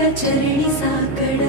चरणी साकड.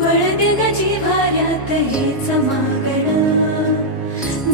बळदे गजी जिव्हाऱ्यात हेच मागण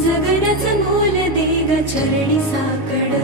जगनच मोल दे ग चरणी साकड.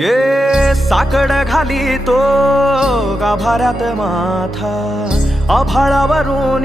ये साकड घाली तो गाभाऱ्यात माथा. आभाळावरून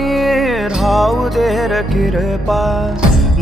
राहू दे र किरपा.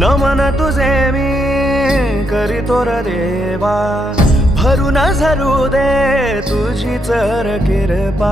नमन तुझे मी करीतो र देवा. भरून झरू दे तुझी चर किरपा.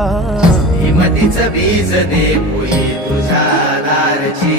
हिमतीचं बीज दे पुई तुझ्या दारची.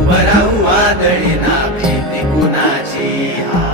उभं राहू वादळी ना भीती कुणाची हा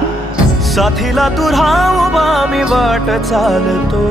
साथीला तू राहू मी वाट चालतो.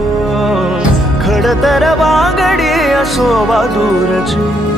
खड तर वागडी असो दूरची.